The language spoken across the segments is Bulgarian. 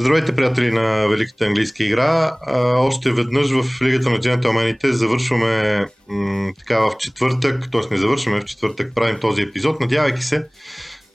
Здравейте, приятели на Великата английска игра. Още веднъж в Лигата на джентълмените завършваме така в четвъртък, т.е. не завършваме в четвъртък, правим този епизод, надявайки се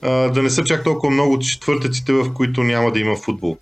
да не са чак толкова много от четвъртъците, в които няма да има футбол.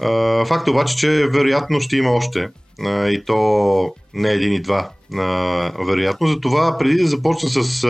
А, факт обаче, че вероятно ще има още и то не един и два а, вероятно. Затова преди да започна с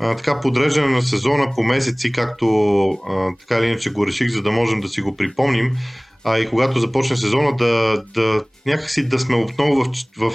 така подреждане на сезона по месеци, както а, така или иначе го реших, за да можем да си го припомним, а и когато започне сезона да, да някакси да сме отново в, в,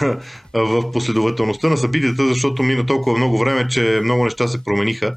в последователността на събитията, защото мина толкова много време, че много неща се промениха.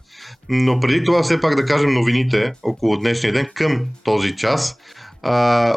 Но преди това все пак да кажем новините около днешния ден към този час.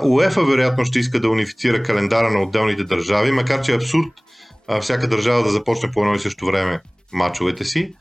УЕФА вероятно ще иска да унифицира календара на отделните държави, макар че е абсурд а, всяка държава да започне по едно и също време мачовете си.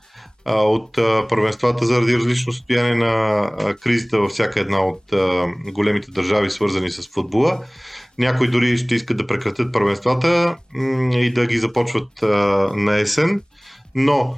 От а, първенствата заради различно състояние на кризата във всяка една от големите държави, свързани с футбола. Някои дори ще искат да прекратят първенствата и да ги започват на есен. Но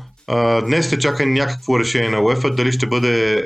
днес се чака някакво решение на УЕФА, дали ще бъде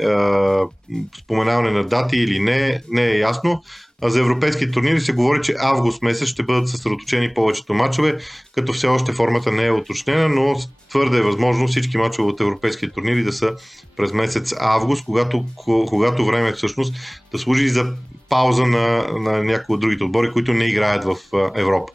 споменаване на дати или не, не е ясно. А за европейски турнири се говори, че август месец ще бъдат съсредоточени повечето мачове, като все още формата не е уточнена, но твърде е възможно всички мачове от европейски турнири да са през месец август, когато, когато време всъщност да служи за пауза на, на някои от другите отбори, които не играят в Европа.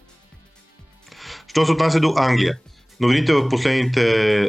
Що се отнася до Англия? Новините в последните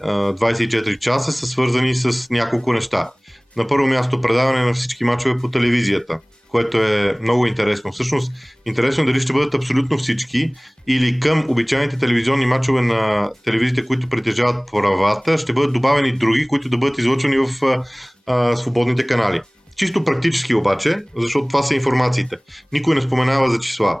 24 часа са свързани с няколко неща. На първо място предаване на всички мачове по телевизията което е много интересно. Всъщност, интересно е дали ще бъдат абсолютно всички или към обичайните телевизионни матчове на телевизиите, които притежават правата, ще бъдат добавени други, които да бъдат излъчвани в а, а, свободните канали. Чисто практически обаче, защото това са информациите. Никой не споменава за числа.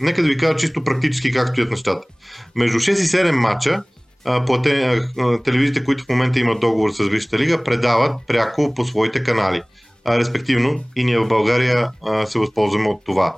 Нека да ви кажа чисто практически как стоят нещата. Между 6 и 7 мача платени, телевизиите, които в момента имат договор с Висшата лига, предават пряко по своите канали а, респективно и ние в България а, се възползваме от това.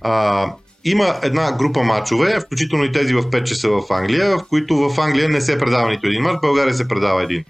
А, има една група мачове, включително и тези в 5 часа в Англия, в които в Англия не се предава нито един мач, в България се предава един.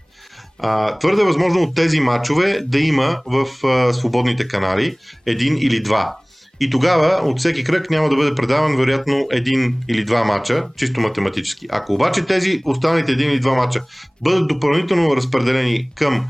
А, твърде възможно от тези мачове да има в а, свободните канали един или два. И тогава от всеки кръг няма да бъде предаван вероятно един или два мача, чисто математически. Ако обаче тези останалите един или два мача бъдат допълнително разпределени към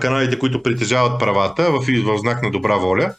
каналите, които притежават правата в, в знак на добра воля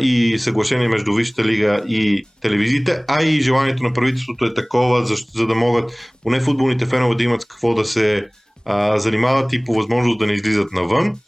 и съглашение между Висшата лига и телевизиите, а и желанието на правителството е такова, за, за да могат поне футболните фенове да имат с какво да се а, занимават и по възможност да не излизат навън.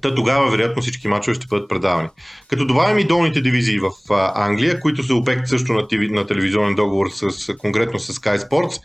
Та тогава, вероятно, всички мачове ще бъдат предавани. Като добавим и долните дивизии в Англия, които са обект също на, тиви, на телевизионен договор с, конкретно с Sky Sports,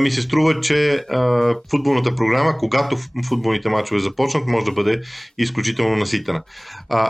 ми се струва, че футболната програма, когато футболните мачове започнат, може да бъде изключително наситена.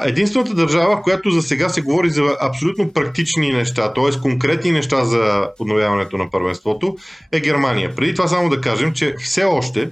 Единствената държава, в която за сега се говори за абсолютно практични неща, т.е. конкретни неща за подновяването на първенството, е Германия. Преди това само да кажем, че все още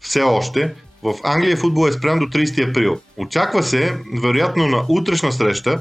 все още в Англия футбол е спрян до 30 април. Очаква се, вероятно на утрешна среща,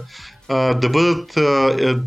да бъдат,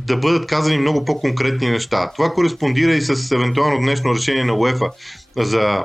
да бъдат казани много по-конкретни неща. Това кореспондира и с евентуално днешно решение на УЕФА за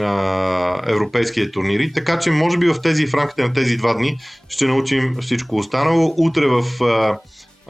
а, европейския турнири, така че може би в тези в рамките на тези два дни ще научим всичко останало. Утре в а,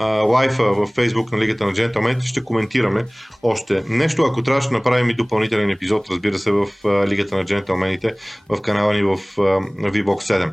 лайфа в Facebook на Лигата на джентълмените ще коментираме още нещо. Ако трябва, ще направим и допълнителен епизод, разбира се, в Лигата на джентълмените в канала ни в VBOX 7.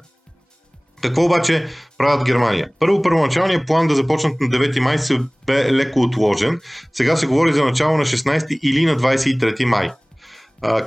Какво обаче правят Германия? Първо, първоначалният план да започнат на 9 май се бе леко отложен. Сега се говори за начало на 16 или на 23 май.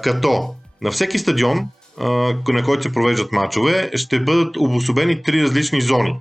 Като на всеки стадион, на който се провеждат матчове, ще бъдат обособени три различни зони.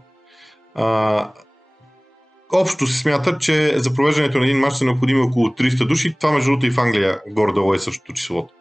Общо се смята, че за провеждането на един матч са необходими около 300 души. Това между другото и в Англия горе-долу е същото числото.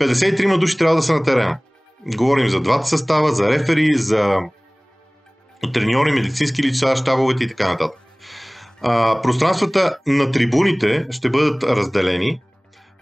53 души трябва да са на терена. Говорим за двата състава, за рефери, за треньори, медицински лица, щабовете и така нататък. А, пространствата на трибуните ще бъдат разделени,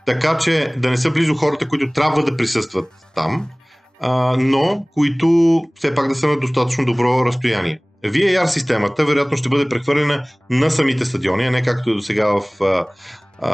така че да не са близо хората, които трябва да присъстват там, а, но които все пак да са на достатъчно добро разстояние. VAR системата вероятно ще бъде прехвърлена на самите стадиони, а не както е до сега в, а, а,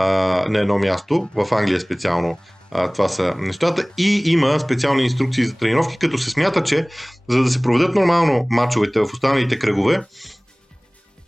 на едно място, в Англия специално А, това са нещата. И има специални инструкции за тренировки, като се смята, че за да се проведат нормално матчовете в останалите кръгове,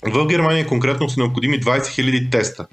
в Германия конкретно са необходими 20 000 теста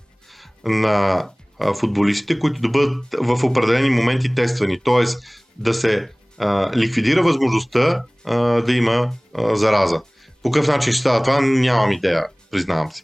на футболистите, които да бъдат в определени моменти тествани. Тоест да се а, ликвидира възможността а, да има а, зараза. По какъв начин ще става това, нямам идея, признавам се.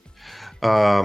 А,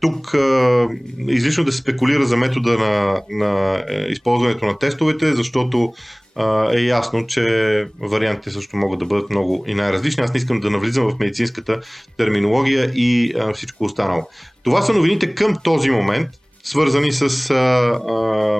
тук а, излишно да се спекулира за метода на, на е, използването на тестовете, защото а, е ясно, че вариантите също могат да бъдат много и най-различни. Аз не искам да навлизам в медицинската терминология и а, всичко останало. Това са новините към този момент, свързани с а, а,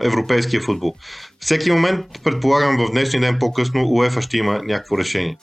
европейския футбол. Всеки момент, предполагам, в днешния ден по-късно УЕФА ще има някакво решение.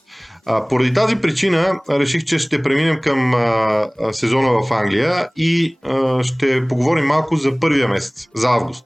А, поради тази причина реших, че ще преминем към а, сезона в Англия и а, ще поговорим малко за първия месец, за август.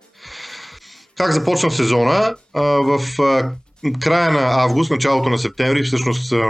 Как започна сезона? А, в а, края на август, началото на септември, всъщност а,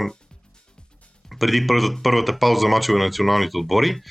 преди първата, първата пауза за мачове на националните отбори,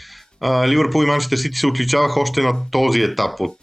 Ливърпул и Манчестър Сити се отличаваха още на този етап от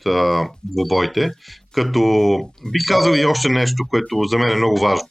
двобоите, като бих казал и още нещо, което за мен е много важно.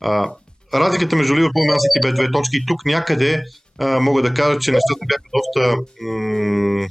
А, разликата между Ливърпул и Ман Сити бе две точки и тук някъде а, мога да кажа, че нещата бяха доста, м-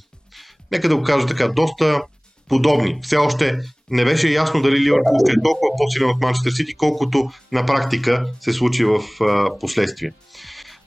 нека да го кажа така, доста подобни. Все още не беше ясно дали Ливърпул ще е толкова по-силен от Манчестър Сити, колкото на практика се случи в а, последствие.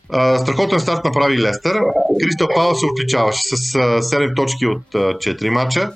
А, страхотен старт направи Лестър. Кристал Пауъл се отличаваше с а, 7 точки от а, 4 мача.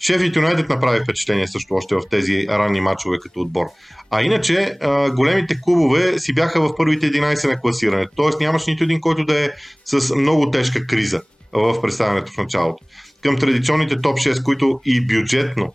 Шеф Юнайтед направи впечатление също още в тези ранни матчове като отбор. А иначе големите клубове си бяха в първите 11 на класиране. Тоест нямаш нито един, който да е с много тежка криза в представянето в началото. Към традиционните топ 6, които и бюджетно,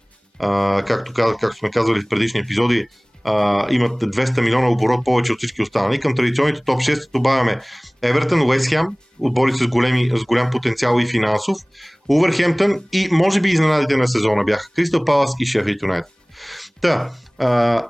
както, както сме казвали в предишни епизоди, имат 200 милиона оборот повече от всички останали. Към традиционните топ 6 добавяме Евертън, Уест Хем, отбори с, големи, с голям потенциал и финансов, Увърхемптън и може би изненадите на сезона бяха Кристал Палас и Шеф Юнайтед. Та, а,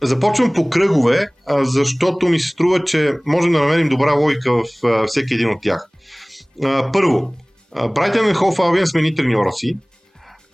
започвам по кръгове, а, защото ми се струва, че можем да намерим добра логика в а, всеки един от тях. А, първо, Брайтън и Холф Албиан смени треньора си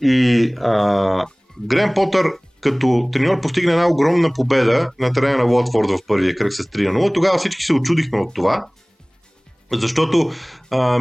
и а, Грен Потър като треньор постигна една огромна победа на терена на Уотфорд в първия кръг с 3-0. Тогава всички се очудихме от това, защото а,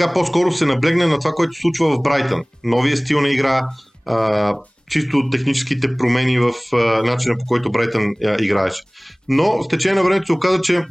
така по-скоро се наблегна на това, което случва в Брайтън. Новия стил на игра, а, чисто техническите промени в а, начина по който Брайтън а, играеше. Но с течение на времето се оказа, че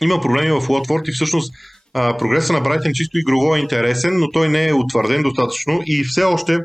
има проблеми в Уотфорд и всъщност а, прогреса на Брайтън чисто игрово е интересен, но той не е утвърден достатъчно и все още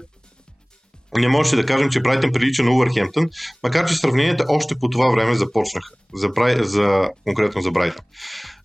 не можеше да кажем, че Брайтън прилича на Увърхемптън, макар че сравненията още по това време започнаха, за, за, конкретно за Брайтън.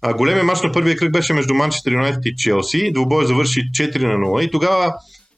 А, големия матч на първия кръг беше между Манчестър Юнайтед и Челси. Двубой завърши 4 на 0 и тогава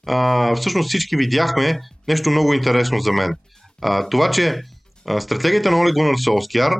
а, всъщност всички видяхме нещо много интересно за мен. А, това, че а, стратегията на Оле Солскияр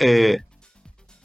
е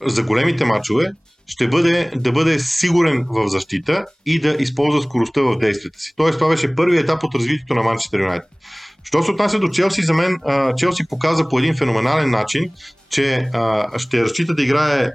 за големите матчове ще бъде да бъде сигурен в защита и да използва скоростта в действията си. Тоест, това беше първият етап от развитието на Манчестър Юнайтед. Що се отнася до Челси, за мен Челси показа по един феноменален начин, че ще разчита да играе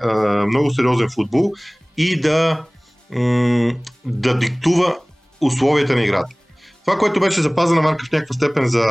много сериозен футбол и да, да диктува условията на играта. Това, което беше запазена марка в някаква степен за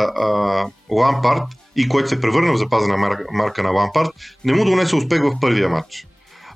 Лампард и което се превърна в запазена марка на Лампард, не му донесе успех в първия матч.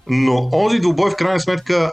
Но онзи двубой в крайна сметка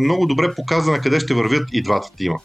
много добре показа на къде ще вървят и двата тима.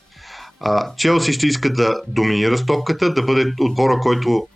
Челси ще иска да доминира стопката, да бъде отбора, който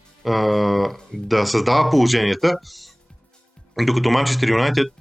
да създава положенията, докато Манчестър Юнайтед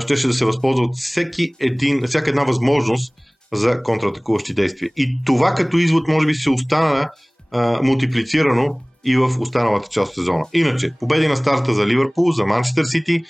ще да се възползва от всеки един, всяка една възможност за контратакуващи действия. И това като извод може би се остана а, мултиплицирано и в останалата част от сезона. Иначе, победи на старта за Ливърпул, за Манчестър Сити,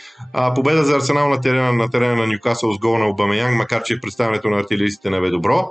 победа за Арсенал на терена на, терена на Ньюкасъл с гол на Обамеянг, макар че представянето на артилеристите не бе добро.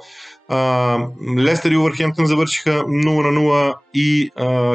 Лестър и Увърхемптън завършиха 0 на 0 и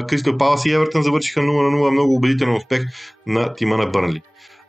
Кристал Палас и Евертън завършиха 0 на 0. Много убедителен успех на тима на Бърнли.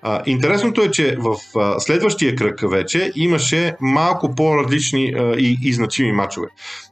А, интересното е, че в а, следващия кръг вече имаше малко по-различни а, и, и значими матчове.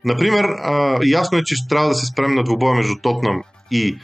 Например, а, ясно е, че ще трябва да се спрем на двубоя между Тотнам и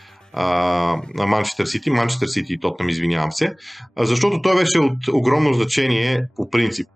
Манчестър Сити, Манчестър Сити и Тотнам, извинявам се, защото той беше от огромно значение по принцип.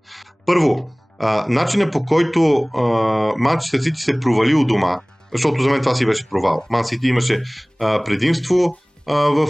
Първо, начина по който Манчестър Сити се провали у дома защото за мен това си беше провал. Ман Сити имаше а, предимство, в,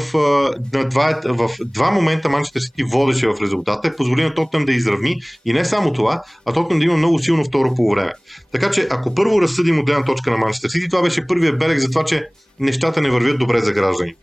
на два, в два момента Манчестър Сити водеше в резултата, е позволи на Тотнем да изравни и не само това, а Тотнем да има много силно второ по време. Така че ако първо разсъдим от гледна точка на Манчестър Сити, това беше първият белег за това, че нещата не вървят добре за граждани.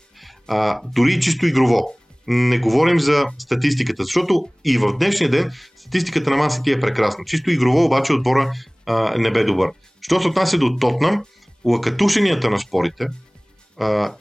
А, дори и чисто игрово. Не говорим за статистиката, защото и в днешния ден статистиката на Ман Сити е прекрасна. Чисто игрово обаче отбора а, не бе добър. Що се отнася до Тотнам, лакатушенията на спорите,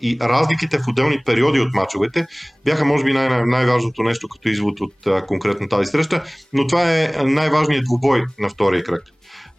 и разликите в отделни периоди от мачовете бяха може би най- най-важното нещо като извод от а, конкретно тази среща, но това е най-важният двубой на втория кръг.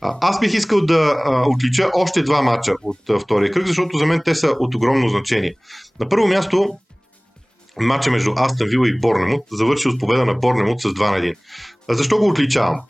А, аз бих искал да а, отлича още два мача от а, втория кръг, защото за мен те са от огромно значение. На първо място матча между Астън Вила и Борнемут, завършил с победа на Борнемут с 2 на 1. А защо го отличавам?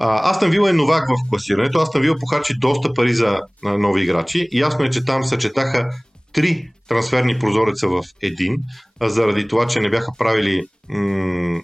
Астън Вила е новак в класирането. Астън Вила похарчи доста пари за нови играчи. Ясно е, че там съчетаха три трансферни прозореца в един, заради това, че не бяха правили м-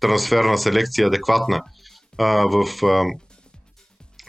трансферна селекция адекватна а, в а,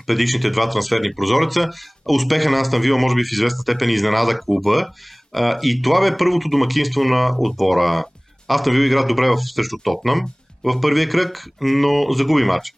предишните два трансферни прозореца. Успеха на Астан Вила може би в известна степен изненада клуба а, и това бе първото домакинство на отбора. Астан Вила игра добре в, срещу Тотнам в първия кръг, но загуби матч.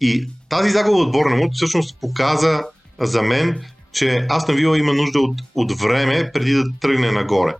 И тази загуба от Борнемут всъщност показа за мен че Астан Вила има нужда от, от време преди да тръгне нагоре.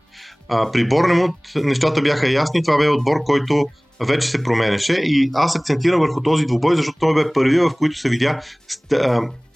А, при Борнемут нещата бяха ясни, това бе отбор, който вече се променеше и аз акцентирам върху този двубой, защото той бе първия, в който се видя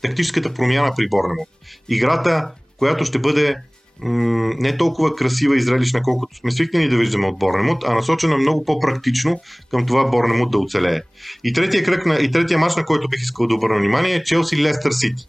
тактическата промяна при Борнемут. Играта, която ще бъде не толкова красива и зрелищна, колкото сме свикнали да виждаме от Борнемут, а насочена много по-практично към това Борнемут да оцелее. И третия, кръг на, и третия мач, на който бих искал да обърна внимание е Челси Лестър Сити.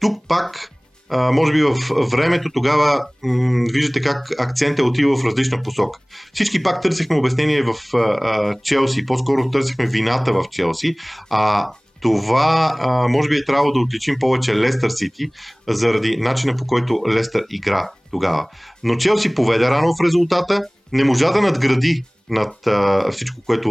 Тук пак а, може би в времето тогава м- виждате как акцент е отива в различна посока. Всички пак търсихме обяснение в а, Челси, по-скоро търсихме вината в Челси, а това а, може би е трябвало да отличим повече Лестър Сити, заради начина по който Лестър игра тогава. Но Челси поведе рано в резултата, не можа да надгради над а, всичко, което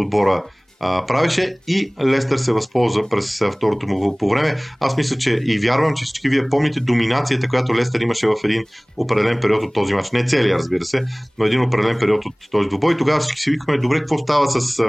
отбора а, правеше и Лестър се възползва през второто му по време. Аз мисля, че и вярвам, че всички вие помните доминацията, която Лестър имаше в един определен период от този матч. Не целият, разбира се, но един определен период от този двубой. Тогава всички си викаме, добре, какво става с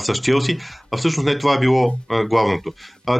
с Челси, а всъщност не това е било а, главното.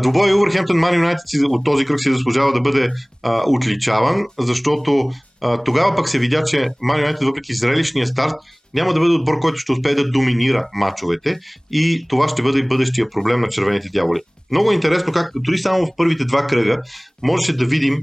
Двубой Увърхемптън Ман Юнайтед от този кръг си заслужава да бъде а, отличаван, защото а, тогава пък се видя, че Ман Юнайтед, въпреки зрелищния старт, няма да бъде отбор, който ще успее да доминира мачовете и това ще бъде и бъдещия проблем на червените дяволи. Много е интересно как дори само в първите два кръга можеше да видим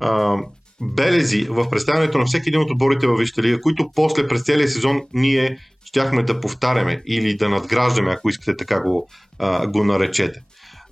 а, белези в представянето на всеки един от отборите във Висшата които после през целия сезон ние щяхме да повтаряме или да надграждаме, ако искате така го, а, го наречете.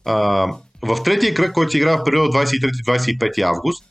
А, в третия кръг, който се играе в период 23-25 август,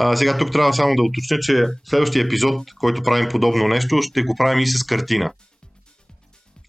а, сега тук трябва само да уточня, че следващия епизод, който правим подобно нещо, ще го правим и с картина.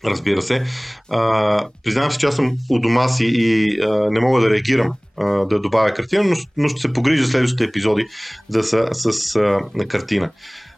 Разбира се. А, признавам се, че аз съм у дома си и а, не мога да реагирам а, да добавя картина, но, но ще се погрижа следващите епизоди да са с а, на картина.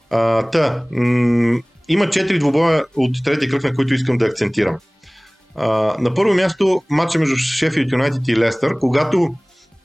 А, та, м- има четири двубоя от третия кръг, на които искам да акцентирам. А, на първо място матча между Шефилд Юнайтед и Лестър, когато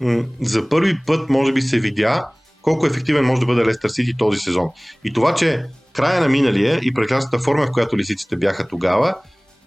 м- за първи път може би се видя колко ефективен може да бъде Лестър Сити този сезон. И това, че края на миналия и прекрасната форма, в която лисиците бяха тогава,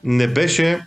не беше,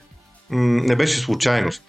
не беше случайност.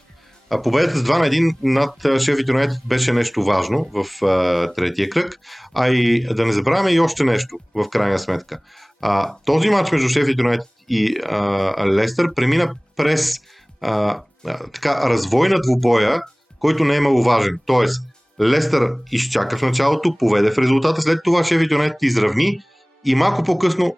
А победата с 2 на 1 над Шефит Юнайтед беше нещо важно в а, третия кръг, а и да не забравяме и още нещо в крайна сметка. А, този матч между Шефит Юнайтед и а, Лестър премина през а, а, така, развой на двубоя, който не е маловажен. Тоест, Лестър изчака в началото, поведе в резултата, след това Шефит Юнайтед изравни и малко по-късно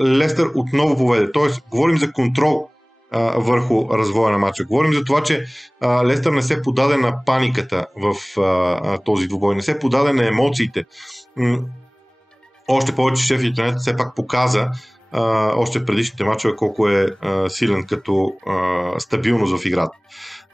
Лестър отново поведе. Тоест, говорим за контрол а, върху развоя на матча. Говорим за това, че а, Лестър не се подаде на паниката в а, този двубой, не се подаде на емоциите. М- още повече Шефит Юнайтед все пак показа а, още в предишните мачове колко е а, силен като а, стабилност в играта.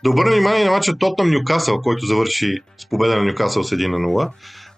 Да обърнем внимание на матча Тотнам Нюкасъл, който завърши с победа на Нюкасъл с 1 на 0.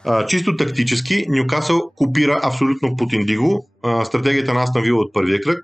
А, чисто тактически Нюкасъл копира абсолютно под Индиго а, стратегията на Астан Вила от първия кръг,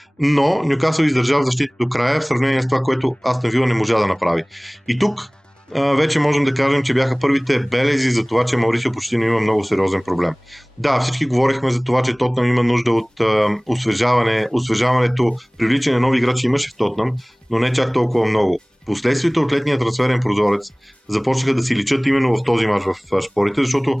но Нюкасъл издържа в защита до края в сравнение с това, което Астан Вила не можа да направи. И тук вече можем да кажем, че бяха първите белези за това, че Маурисио почти не има много сериозен проблем. Да, всички говорихме за това, че Тотнам има нужда от а, освежаване. Освежаването, привличане на нови играчи имаше в Тотнам, но не чак толкова много. Последствията от летния трансферен прозорец започнаха да си личат именно в този мач в шпорите, защото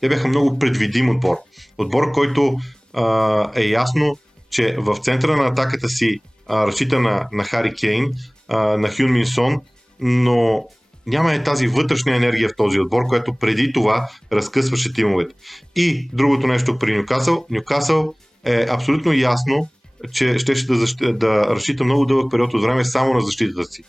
те бяха много предвидим отбор. Отбор, който а, е ясно, че в центъра на атаката си а, разчита на, на Хари Кейн, а, на Хюн Минсон, но няма е тази вътрешна енергия в този отбор, която преди това разкъсваше тимовете. И другото нещо при Нюкасъл. Нюкасъл е абсолютно ясно, че ще, ще да, защ... да разчита много дълъг период от време само на защитата си.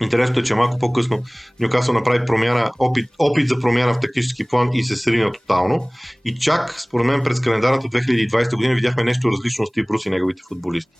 Интересното е, че малко по-късно Нюкасъл направи промяна, опит, опит за промяна в тактически план и се срина тотално. И чак, според мен, през календарната 2020 година видяхме нещо различно от Стив и неговите футболисти.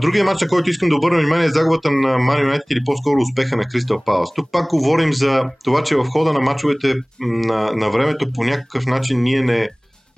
Другия матч, на който искам да обърна внимание е загубата на Man United или по-скоро успеха на Кристал Палас. Тук пак говорим за това, че в хода на мачовете на, на времето по някакъв начин ние не,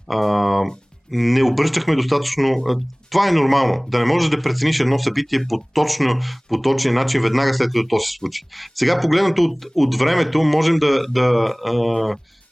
а, не обръщахме достатъчно. Това е нормално. Да не можеш да прецениш едно събитие по, точно, по точния начин веднага след като то се случи. Сега погледнато от, от времето можем да, да,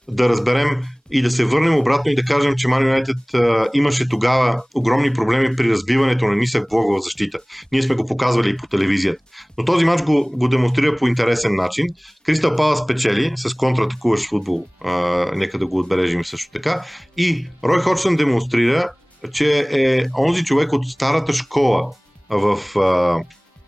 да разберем и да се върнем обратно и да кажем, че Man United имаше тогава огромни проблеми при разбиването на нисък блок в защита. Ние сме го показвали и по телевизията. Но този матч го, го демонстрира по интересен начин. Кристал Палас спечели с контратакуващ футбол. А, нека да го отбележим също така. И Рой Ходжсън демонстрира, че е онзи човек от старата школа в а,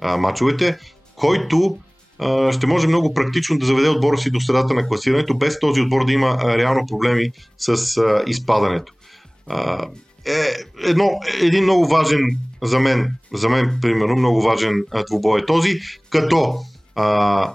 а, мачовете, който ще може много практично да заведе отбора си до средата на класирането, без този отбор да има реално проблеми с изпадането. Е, едно, един много важен за мен, за мен, примерно, много важен двубой е този, като а,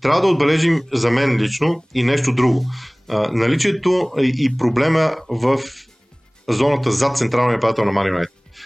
трябва да отбележим за мен лично и нещо друго. А, наличието и проблема в зоната зад централния нападател на Мари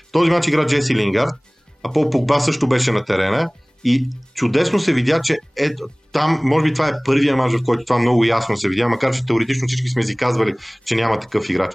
В този матч игра Джеси Лингард, а Пол Погба също беше на терена и чудесно се видя, че ето, там, може би това е първия мач, в който това много ясно се видя, макар че теоретично всички сме си казвали, че няма такъв играч.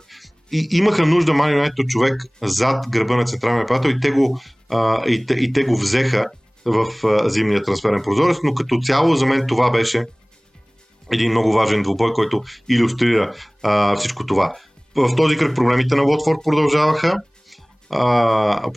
И имаха нужда Юнайтед човек зад гърба на централния нападател и те го, а, и, те, и те го взеха в а, зимния трансферен прозорец, но като цяло за мен това беше един много важен двубой, който иллюстрира а, всичко това. В този кръг проблемите на Уотфорд продължаваха.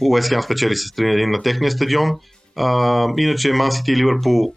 Уест Хем спечели с 3-1 на техния стадион. А, иначе Ман Сити и Ливърпул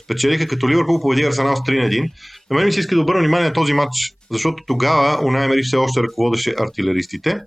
спечелиха, като Ливърпул победи Арсенал с 3 на 1. На мен ми се иска да обърна внимание на този матч, защото тогава Унай Емери все още ръководеше артилеристите.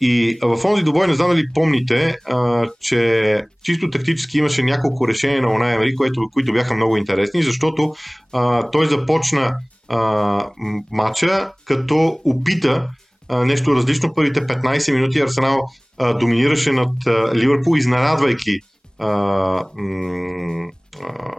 И в онзи добой не знам дали помните, а, че чисто тактически имаше няколко решения на Унай Емери, които, които бяха много интересни, защото а, той започна а, матча, като опита а, нещо различно. Първите 15 минути Арсенал а, доминираше над а, Ливърпул, изненадвайки а, м- а,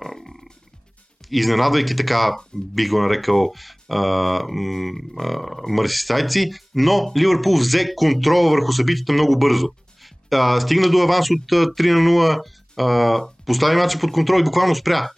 изненадвайки така, би го нарекал марсистайци, но Ливърпул взе контрол върху събитията много бързо. А, стигна до аванс от 3 на 0, а, постави мача под контрол и буквално спря.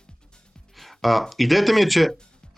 А, идеята ми е, че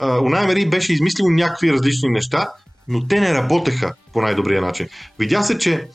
Унай Мери беше измислил някакви различни неща, но те не работеха по най-добрия начин. Видя се, че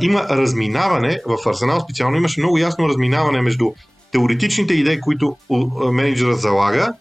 има разминаване, в Арсенал специално имаше много ясно разминаване между теоретичните идеи, които менеджера залага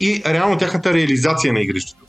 и реално тяхната реализация на игрището.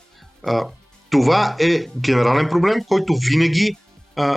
Това е генерален проблем, който винаги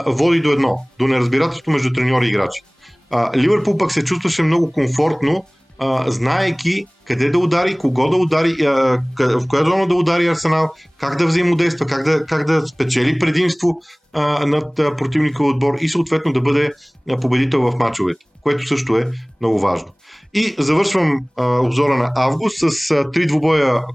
води до едно, до неразбирателство между треньори и играчи. А, Ливърпул пък се чувстваше много комфортно, а, знаеки къде да удари, кого да удари, а, в коя зона да удари Арсенал, как да взаимодейства, как да, как да спечели предимство а, над противника отбор и съответно да бъде победител в мачовете, което също е много важно. И завършвам а, обзора на август с а, три двубоя,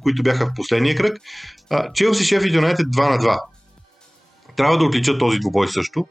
които бяха в последния кръг. Челси Шеф и Юнайтед 2 на 2. Трябва да отлича този двубой също,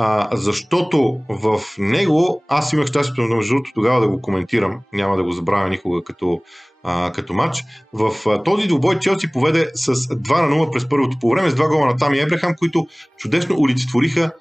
а, защото в него аз имах щастието, между другото, тогава да го коментирам, няма да го забравя никога като, а, като матч. В а, този двубой Челси поведе с 2 на 0 през първото по време с два гола на Тами Ебрахам, които чудесно олицетвориха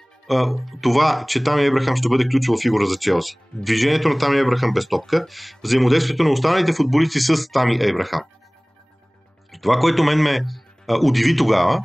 това, че Тами Ебрахам ще бъде ключова фигура за Челси. Движението на Тами Ебрахам без топка, взаимодействието на останалите футболисти с Тами Ебрахам. Това, което мен ме удиви тогава,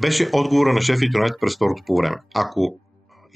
беше отговора на шеф Юнайтед през второто по време. Ако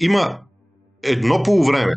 има едно по време,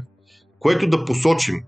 което да посочим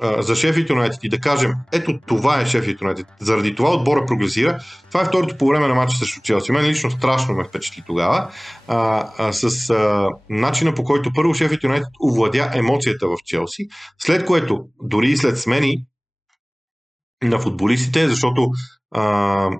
а, за Шеф Юнайтед и да кажем, ето това е Шеф Юнайтед, заради това отбора прогресира, това е второто по на матча срещу Челси. Мен лично страшно ме впечатли тогава, а, а, с а, начина по който първо Шеф Юнайтед овладя емоцията в Челси, след което, дори и след смени на футболистите, защото а,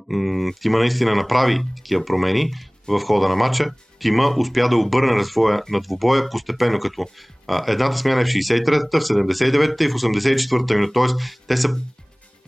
м- Тима наистина направи такива промени в хода на матча, Тима успя да обърне развоя на двубоя постепенно, като а, едната смяна е в 63-та, в 79-та и в 84-та минута. Тоест, те са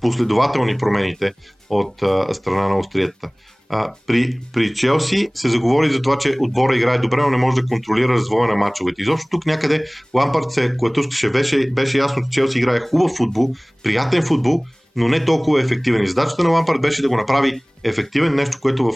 последователни промените от а, страна на Австриятата. А, при, при Челси се заговори за това, че отбора играе добре, но не може да контролира развоя на мачовете. Изобщо тук някъде Лампард се клатушкаше, беше, беше ясно, че Челси играе хубав футбол, приятен футбол, но не толкова ефективен. И задачата на Лампард беше да го направи ефективен, нещо, което в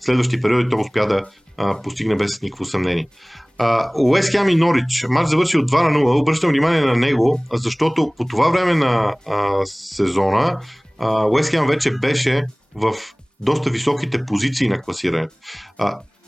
следващи периоди той успя да постигне без никакво съмнение. Уест Хем и Норич. Матч завърши от 2 на 0. Обръщам внимание на него, защото по това време на а, сезона Уест Хем вече беше в доста високите позиции на класирането.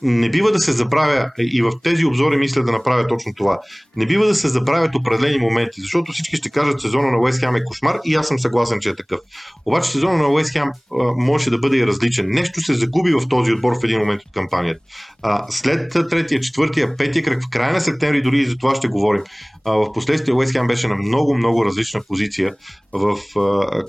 Не бива да се забравя, и в тези обзори мисля да направя точно това, не бива да се забравят определени моменти, защото всички ще кажат сезона на Уест Хем е кошмар и аз съм съгласен, че е такъв. Обаче сезона на Уест Хем може да бъде и различен. Нещо се загуби в този отбор в един момент от кампанията. А, след третия, четвъртия, петия кръг, в края на септември, дори и за това ще говорим, а, в последствие Уест Хем беше на много, много различна позиция в а,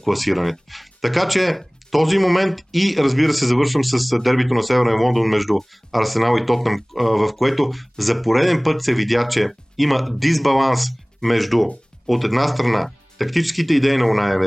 класирането. Така че този момент и разбира се завършвам с дербито на Северен Лондон между Арсенал и Тотнам, в което за пореден път се видя, че има дисбаланс между от една страна тактическите идеи на Унай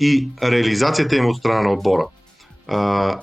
и реализацията им от страна на отбора.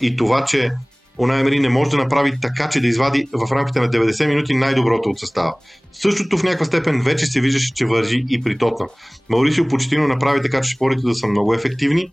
И това, че Унай Емери не може да направи така, че да извади в рамките на 90 минути най-доброто от състава. Същото в някаква степен вече се виждаше, че вържи и при Тотнам. Маурисио Почетино направи така, че спорите да са много ефективни,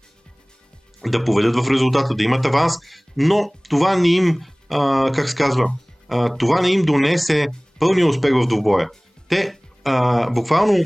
да поведат в резултата, да имат аванс, но това не им, а, как се казва, а, това не им донесе пълния успех в двубоя. Те а, буквално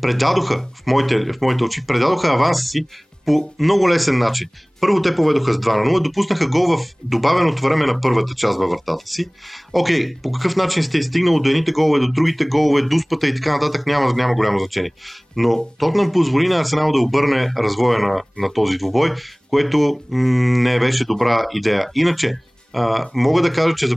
предадоха, в моите, в моите очи, предадоха аванса си по много лесен начин. Първо те поведоха с 2 на 0, допуснаха гол в добавеното време на първата част във вратата си. Окей, по какъв начин сте стигнали до едните голове, до другите голове, дуспата и така нататък, няма, няма голямо значение. Но Тотнам позволи на Арсенал да обърне развоя на, на този двубой, което м- не беше добра идея. Иначе, а, мога да кажа, че за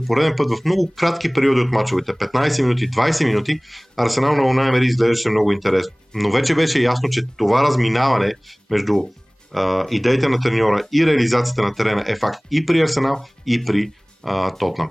пореден път в много кратки периоди от мачовете, 15 минути, 20 минути, Арсенал на Унаймери изглеждаше много интересно. Но вече беше ясно, че това разминаване между а, идеите на треньора и реализацията на терена е факт и при Арсенал, и при а, Тотнам.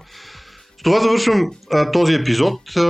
С това завършвам а, този епизод, а,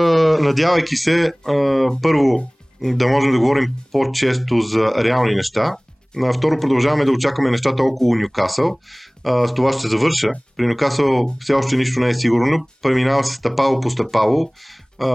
надявайки се а, първо да можем да говорим по-често за реални неща. На второ продължаваме да очакваме нещата около Нюкасъл. А, с това ще завърша. При Нюкасъл все още нищо не е сигурно. Преминава се стъпало по стъпало, а,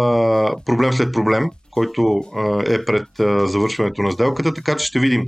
проблем след проблем, който а, е пред а, завършването на сделката, така че ще видим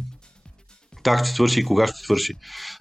как ще свърши и кога ще свърши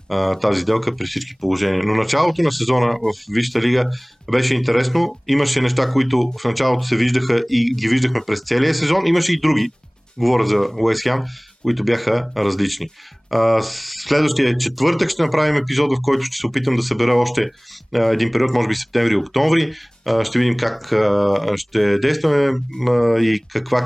а, тази сделка при всички положения. Но началото на сезона в Висшата лига беше интересно. Имаше неща, които в началото се виждаха и ги виждахме през целия сезон. Имаше и други. Говоря за Уест Хем, които бяха различни. А, следващия четвъртък ще направим епизод, в който ще се опитам да събера още а, един период, може би септември-октомври. ще видим как а, ще действаме а, и каква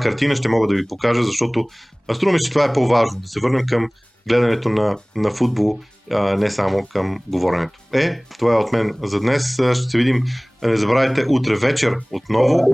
картина ще мога да ви покажа, защото струва че това е по-важно. Да се върнем към гледането на, на футбол, а, не само към говоренето. Е, това е от мен за днес. Ще се видим, не забравяйте, утре вечер отново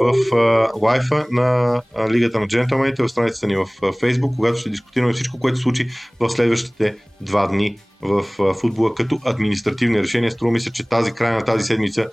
в а, лайфа на а, Лигата на джентълмените, в страницата ни в Фейсбук, когато ще дискутираме всичко, което се случи в следващите два дни в футбола като административни решения. Струва ми се, че тази края на тази седмица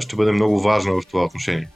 ще бъде много важна в това отношение.